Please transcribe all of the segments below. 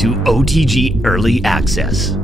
to OTG Early Access.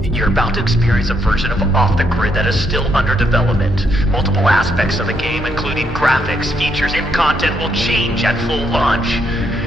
You're about to experience a version of Off the Grid that is still under development. Multiple aspects of the game, including graphics, features, and content, will change at full launch.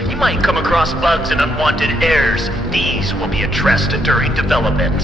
You might come across bugs and unwanted errors. These will be addressed during development.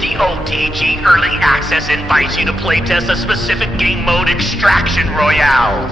The OTG Early Access invites you to playtest a specific game mode, Extraction Royale.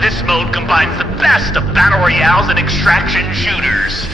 This mode combines the best of Battle Royales and extraction shooters.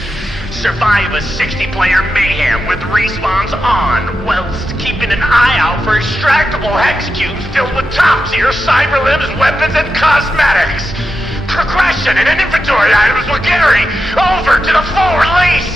Survive a 60-player mayhem with respawns on, whilst keeping an eye out for extractable hex cubes filled with top-tier cyber limbs, weapons, and cosmetics. Progression and inventory items will carry over to the full release.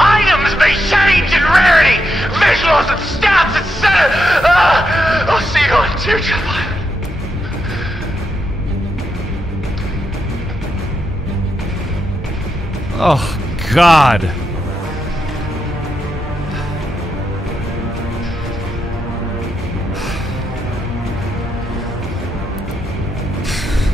Items may change in rarity, visuals and stats, etc. Uh, I'll see you on Teardrop Island. Oh, God.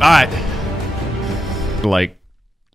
Alright. Like,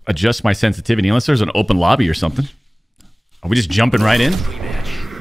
adjust my sensitivity unless there's an open lobby or something. Are we just jumping right in?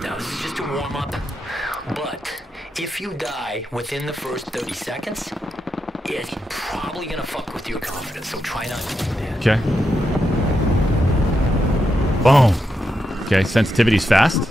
Now, this is just a warm up. But if you die within the first 30 seconds, it's probably gonna fuck with your confidence, so try not to do that. Okay. Boom. Okay, sensitivity's fast.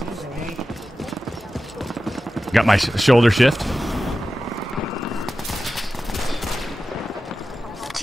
Got my sh shoulder shift.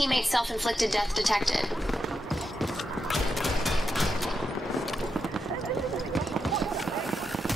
Teammate self-inflicted death detected.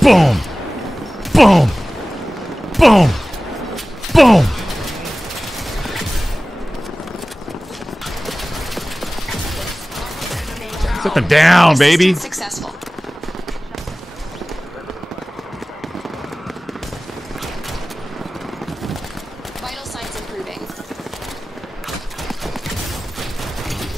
Boom. Boom. Boom. Boom. Set them down, baby. Successful.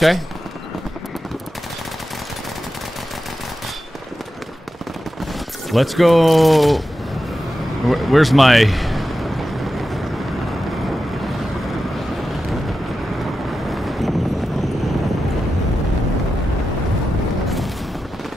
Okay. Let's go. Where's my?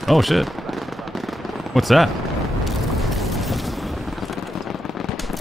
Oh shit. What's that?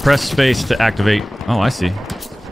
Press space to activate. Oh, I see.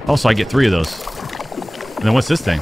Also, I get three of those. And then what's this thing?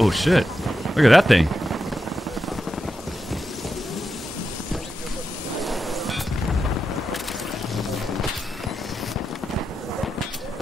Oh shit. Look at that thing.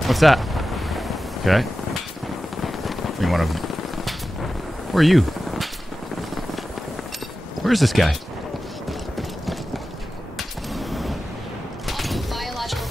What's that? Okay. You want to... Where are you? Where's this guy?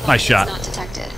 Nice shot. Not detected.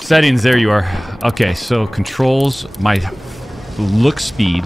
Settings, there you are. Okay, so controls, my look speed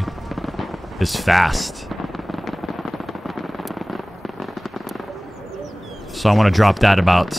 is fast. So I want to drop that about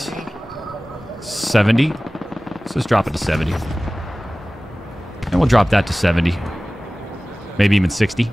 70. So let's drop it to 70. And we'll drop that to 70. Maybe even 60.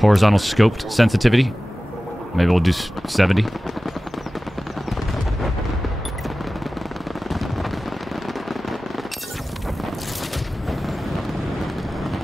Horizontal scoped sensitivity. Maybe we'll do 70.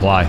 Apply.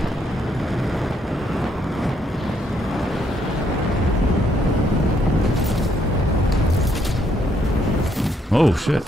Oh, shit.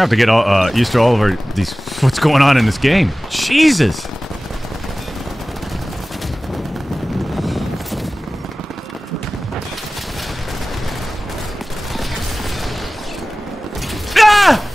gonna have to get all, uh, used to all of our these. What's going on in this game? Jesus. Ah!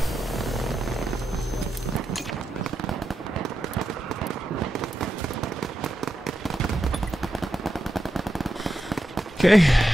Okay.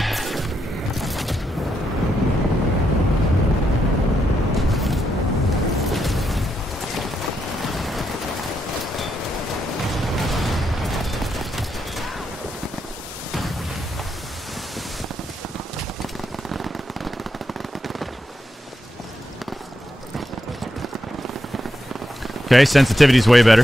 Okay, sensitivity's way better.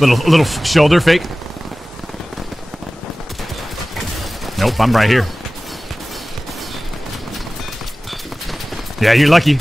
Little little shoulder fake. Nope, I'm right here. Yeah, you're lucky.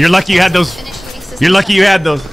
You're lucky you had those. You're lucky you had those.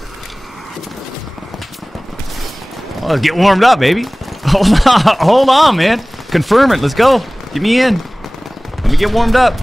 Well, get warmed up, baby. Hold on, hold on, man. Confirm it. Let's go. Get me in. Let me get warmed up.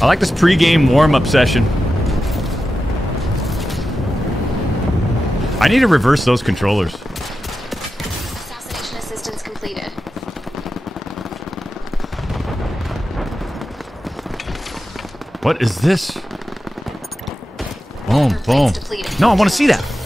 I like this pre-game warm-up session. I need to reverse those controllers. Assassination assistance completed. What is this? Boom, boom. No, I want to see that.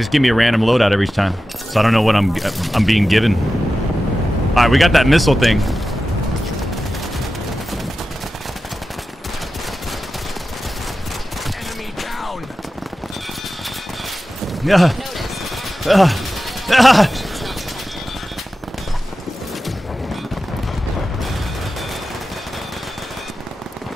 They just give me a random loadout every time, so I don't know what I'm I'm being given. All right, we got that missile thing. Enemy down. Yeah. Notice. Ah. Actions not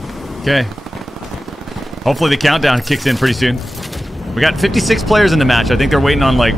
detected. Okay. Hopefully the countdown kicks in pretty soon. We got 56 players in the match. I think they're waiting on like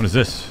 What is this?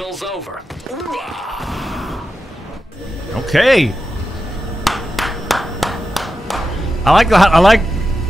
Over. Okay. I like that. I like.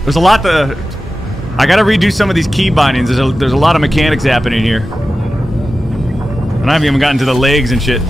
There's a lot to. I gotta redo some of these key bindings. There's a, there's a lot of mechanics happening here. And I haven't even gotten to the legs and shit.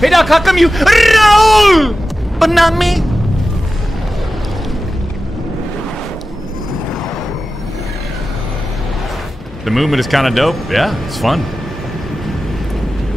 Hey Doc, how come you? But not me. The movement is kind of dope. Yeah, it's fun.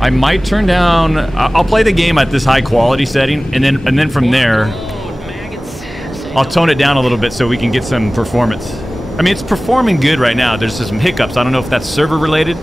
I might turn down. I'll play the game at this high quality setting, and then and then from there, I'll tone it down a little bit so we can get some performance. I mean, it's performing good right now. There's just some hiccups. I don't know if that's server related,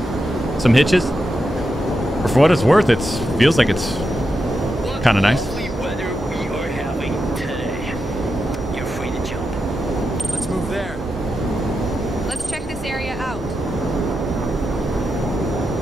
some hitches. Or for what it's worth, it feels like it's Kinda nice. lovely weather we are having today. You're free to jump. Let's move there. Let's check this area out.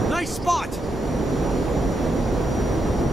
Nice spot.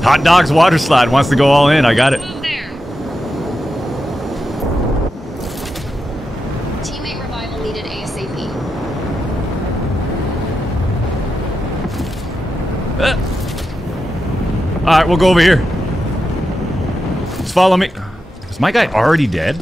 Hot dogs water slide wants to go all in. I got it. Move there. Teammate revival needed ASAP. Uh, all right, we'll go over here. Just follow me. Is my guy already dead?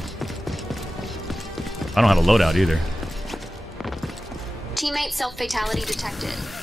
I don't have a loadout either. Teammate self-fatality detected.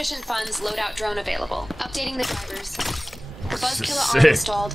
Sufficient funds, loadout drone available. Updating the drivers. The Buzzkiller arm Sick. installed.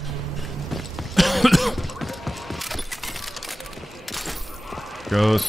Goes.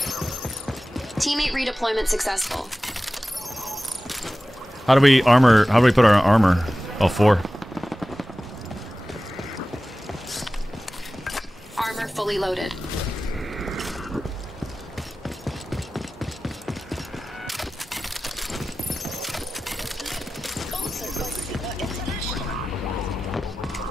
Teammate redeployment successful. How do we armor? How do we put our armor? Oh, four. Armor fully loaded.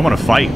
I'm gonna fight.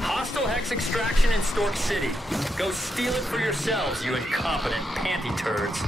Hostile hex extraction in Stork City. Go steal it for yourselves, you incompetent panty turds.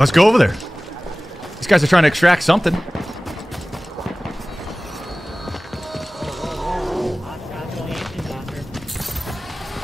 Let's go over there. These guys are trying to extract something.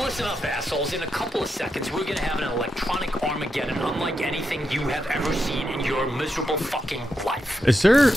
Listen up, assholes. In a couple of seconds, we're gonna have an electronic Armageddon unlike anything you have ever seen in your miserable fucking life. Is there?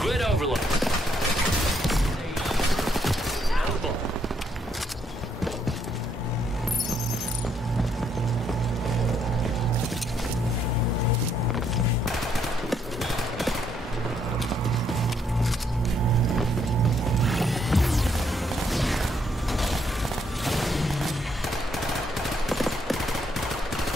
Grid overload.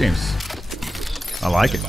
Game's. I like it.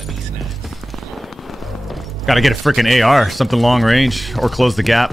Gotta get a freaking AR, something long range, or close the gap.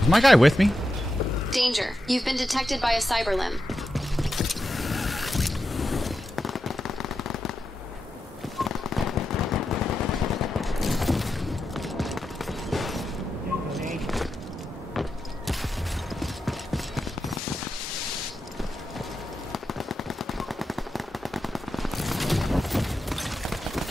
Is my guy with me? Danger. You've been detected by a cyberlimb.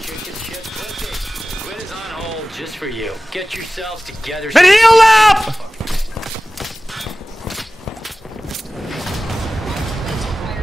Chicken shit pussy. Grid is on hold just for you. Get yourselves together. And heal up!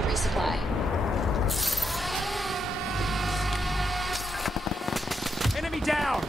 Resupply. Enemy down!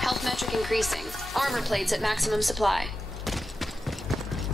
Health metric increasing. Armor plates at maximum supply.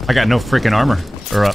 I got no freaking armor. Or uh,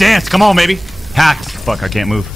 dance. Come on, baby. Hacked. Fuck, I can't move.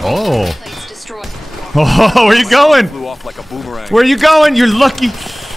Oh. Plates destroyed. Oh, where you going? Flew off like a boomerang. Where you going? You're lucky.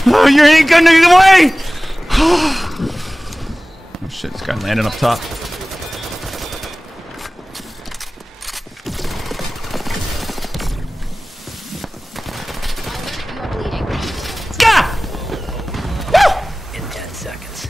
Oh, you ain't gonna get away. oh shit, this guy landing up top. Seconds.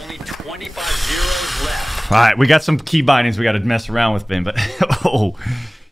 Only 25 zeros left. All right, we got some key bindings we got to mess around with, Ben. But oh,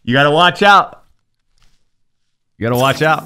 you got to watch out. You got to watch out.